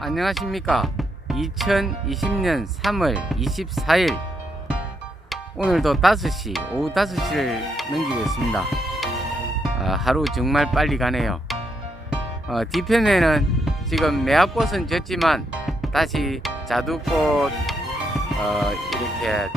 안녕하십니까? 2020년 3월 24일. 오늘도 5시 오후 5시를 넘기고 있습니다. 아, 하루 정말 빨리 가네요. 어, 뒤편에는 지금 매화꽃은 졌지만 다시 자두꽃 어, 이렇게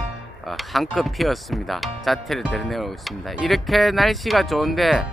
어, 한껏 피었습니다. 자태를 드러내고 있습니다. 이렇게 날씨가 좋은데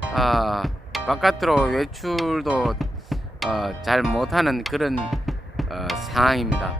아, 바깥으로 외출도 어, 잘 못하는 그런 어, 상황입니다.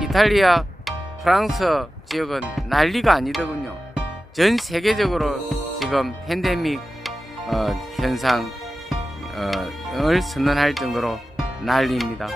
이탈리아, 프랑스 지역은 난리가 아니더군요. 전 세계적으로 지금 팬데믹 어, 현상을 선언할 정도로 난리입니다.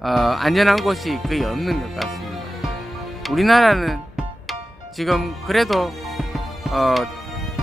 어, 안전한 곳이 거의 없는 것 같습니다. 우리나라는 지금 그래도 어,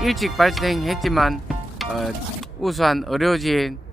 일찍 발생했지만 어, 우수한 의료진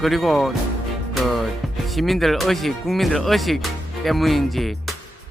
그리고 그 시민들 의식, 국민들 의식 때문인지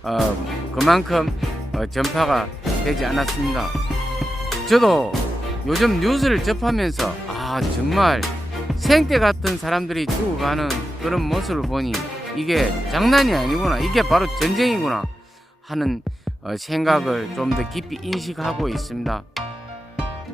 어, 그만큼 어, 전파가 되지 않았습니다. 저도 요즘 뉴스를 접하면서 아 정말 생때 같은 사람들이 죽어가는 그런 모습을 보니 이게 장난이 아니구나 이게 바로 전쟁이구나 하는 어, 생각을 좀 더 깊이 인식하고 있습니다.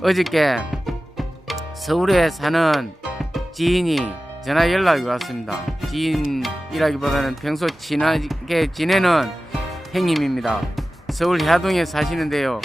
어저께 서울에 사는 지인이 전화 연락이 왔습니다. 지인이라기보다는 평소 친하게 지내는 형님입니다. 서울 야동에 사시는데요.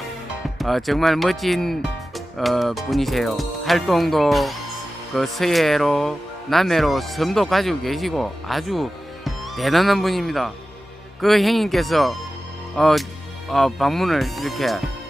어, 정말 멋진 어, 분이세요. 활동도 그 서해로 남해로 섬도 가지고 계시고 아주 대단한 분입니다. 그 형님께서 어, 어, 방문을 이렇게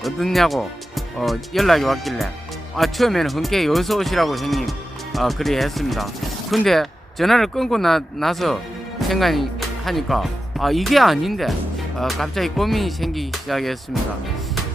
어떻냐고 어, 연락이 왔길래 아 처음에는 흔쾌히 어서 오시라고 형님 아 그래 했습니다. 근데 전화를 끊고 나, 나서 생각이 하니까 아 이게 아닌데 아, 갑자기 고민이 생기기 시작했습니다.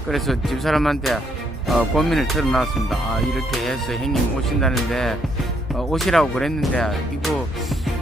그래서 집사람한테 어, 고민을 털어놨습니다. 아 이렇게 해서 형님 오신다는데 어, 오시라고 그랬는데 이거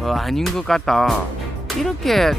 어, 아닌 것 같다. 이렇게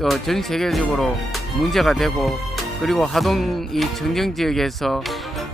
어, 전 세계적으로 문제가 되고 그리고 하동 이 청정 지역에서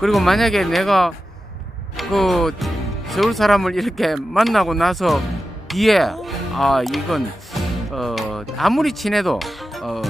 그리고 만약에 내가 그 서울 사람을 이렇게 만나고 나서 뒤에 아 이건 어 아무리 친해도 어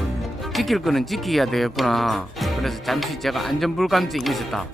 지킬 거는 지켜야 되겠구나. 그래서 잠시 제가 안전불감증이 있었다.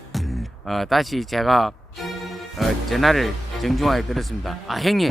어 다시 제가 어 전화를 정중하게 들었습니다. 아 형님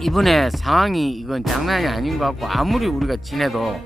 이번에 상황이 이건 장난이 아닌 것 같고 아무리 우리가 친해도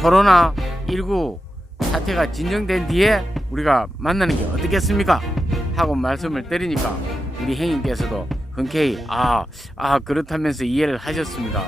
코로나 19 사태가 진정된 뒤에 우리가 만나는 게 어떻겠습니까? 하고 말씀을 드리니까 우리 형님께서도 흔쾌히 아, 아 그렇다면서 이해를 하셨습니다.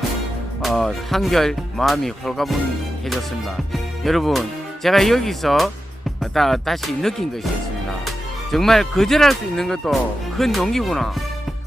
어, 한결 마음이 홀가분해졌습니다. 여러분 제가 여기서 다, 다시 느낀 것이 있습니다. 정말 거절할 수 있는 것도 큰 용기구나.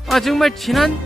아 정말 친한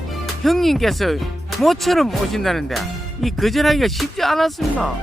형님께서 모처럼 오신다는데 이 거절하기가 쉽지 않았습니다.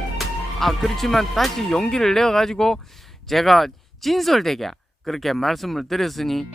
아 그렇지만 다시 용기를 내어 가지고 제가 진솔되게 그렇게 말씀을 드렸으니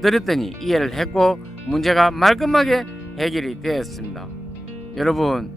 드렸더니 이해를 했고 문제가 말끔하게 해결이 되었습니다. 여러분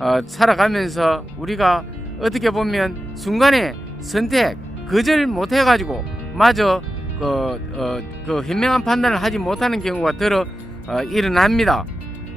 어, 살아가면서 우리가 어떻게 보면 순간에 선택 거절 못 해가지고 마저 그, 어, 그 현명한 판단을 하지 못하는 경우가 들어 어, 일어납니다.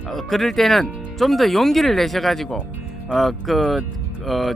어, 그럴 때는 좀 더 용기를 내셔가지고 어, 그 어,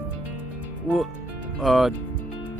우, 어,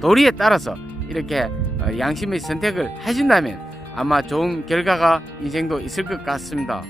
도리에 따라서 이렇게 어, 양심의 선택을 하신다면 아마 좋은 결과가 인생도 있을 것 같습니다.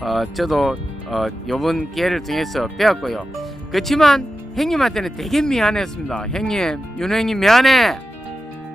어, 저도 어, 이번 기회를 통해서 배웠고요. 그렇지만 형님한테는 되게 미안했습니다. 형님, 윤호 형님 미안해.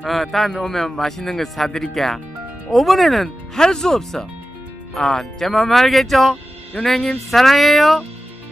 어, 다음에 오면 맛있는 거 사드릴게. 5번에는 할 수 없어. 아, 제 마음 알겠죠? 윤호 형님 사랑해요.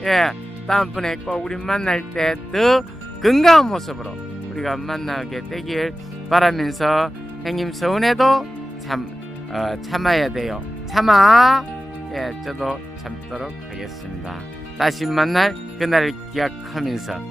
예, 다음번에 꼭 우리 만날 때 더 건강한 모습으로 우리가 만나게 되길 바라면서 형님 서운해도 참 어, 참아야 돼요. 참아. 예, 저도 참도록 하겠습니다. 다시 만날 그날을 기약하면서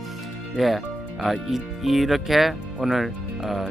예, 어, 이, 이렇게 오늘 어,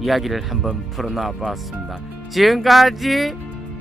이야기를 한번 풀어놔 보았습니다. 지금까지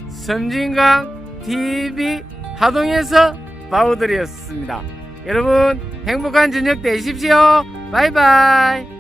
섬진강 TV 하동에서 바우들이었습니다. 여러분 행복한 저녁 되십시오. 바이바이.